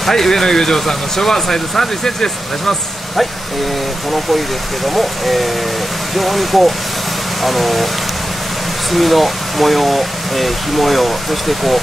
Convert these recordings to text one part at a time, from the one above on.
はい上野友情さんの昭和サイズ3 1センチです。お願いします。はい、えー、この鯉ですけども、えー、非常にこうあの墨の模様、えー、火模様そしてこう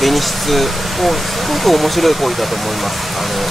紅質こうすごく面白い鯉だと思います。あの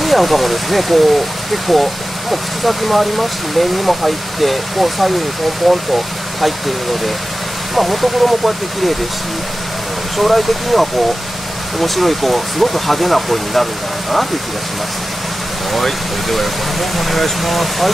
墨なんかもですねこう結構もう口先もありますし面にも入ってこう左右にポンポンと入っているのでまあ元黒もこうやって綺麗ですしあの将来的にはこう面白いこうすごく派手な鯉になるんじゃないかなという気がします。はい。それでは横の方もお願いします。はい。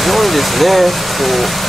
非常にですね。こう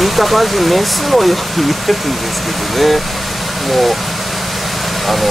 見た感じメスのように見えるんですけどね。もうあの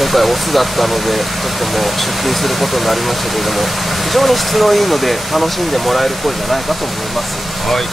今回オスだったのでちょっともう出品することになりましたけれども非常に質のいいので楽しんでもらえる声じゃないかと思います。はい。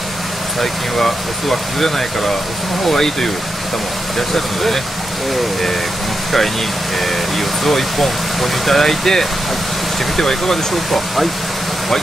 最近はオスは崩れないからオスの方がいいという方もいらっしゃるのでね。ええーこの機会に、えーいいオスを1本購入いただいて、してみてはいかがでしょうか。えはい。はい。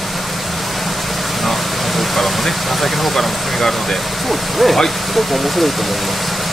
なの方からもね鼻先の方からも墨があるので。そうですね、はい。すごく面白いと思います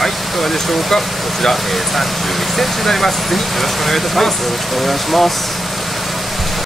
はいいかがでしょうか？こちら、えー、31センチになります。ぜひよろしくお願いいたしはい、ます、よろしくお願いします。